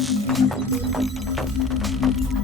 Thank you.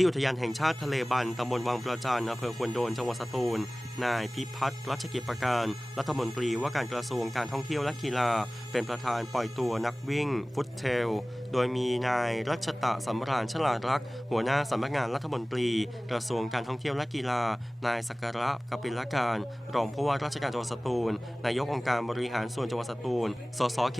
ที่อุทยานแห่งชาติทะเลบันตำบลวังประจันอำเภอควนโดนจังหวัดสตูล นายพิพัฒน์รัชกิจประการ รัฐมนตรีว่าการกระทรวงการท่องเที่ยวและกีฬา เป็นประธานปล่อยตัวนักวิ่ง ฟุตเทล โดยมีนายรัชตะสำราญฉลาดรักษ์หัวหน้าสำนักงานรัฐมนตรี กระทรวงการท่องเที่ยวและกีฬา นายสักการะกปิลการ รองผู้ว่าราชการจังหวัดสตูล นายกองค์การบริหารส่วนจังหวัดสตูล สสเข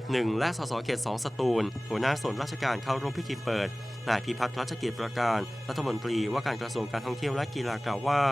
ตหนึ่งและสสเขตสองสตูล หัวหน้าส่วนราชการเข้าร่วมพิธีเปิด นายพิพัฒน์รัชกิจประการรัฐฐมนตรีว่าการกระทรวงการท่องเที่ยวและกีฬากล่าวว่า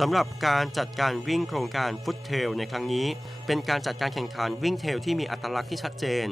สำหรับการจัดการวิ่งโครงการฟุตเทลในครั้งนี้ เป็นการจัดการแข่งขันวิ่งเทลที่มีอัตลักษณ์ที่ชัดเจน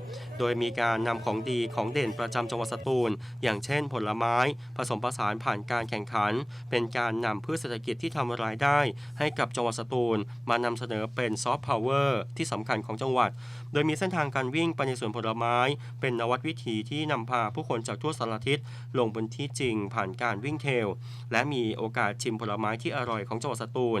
โดยมีการนำของดีของเด่นประจำจังหวัดสตูล อย่างเช่น ผลไม้ ผสมผสานผ่านการแข่งขัน เป็นการนำพืชเศรษฐกิจที่ทำรายได้ ให้กับจังหวัดสตูล มานำเสนอเป็นซอฟต์พาวเวอร์ที่สำคัญของจังหวัด โดยมีเส้นทางการวิ่งไปในสวนผลไม้ เป็นนวัตวิถีที่นำพาผู้คนจากทั่วสารทิศลงบนที่จริงผ่านการวิ่งเทลและมีโอกาสชิมผลไม้ที่อร่อยของจังหวัดสตูล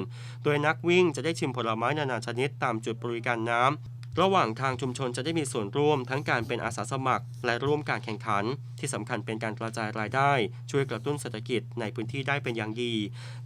โดยนักวิ่งจะได้ชิมผลไม้นานาชนิดตามจุดบริการน้ำระหว่างทางชุมชนจะได้มีส่วนร่วมทั้งการเป็นอาสาสมัคร และร่วมการแข่งขัน ที่สำคัญเป็นการกระจายรายได้ ช่วยกระตุ้นเศรษฐกิจในพื้นที่ได้เป็นอย่างดี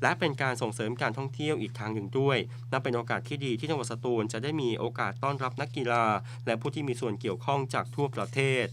และเป็นการส่งเสริมการท่องเที่ยวอีกทางหนึ่งด้วย นับเป็นโอกาสที่ดีที่จังหวัดสตูลจะได้มีโอกาสต้อนรับนักกีฬา และผู้ที่มีส่วนเกี่ยวข้องจากทั่วประเทศ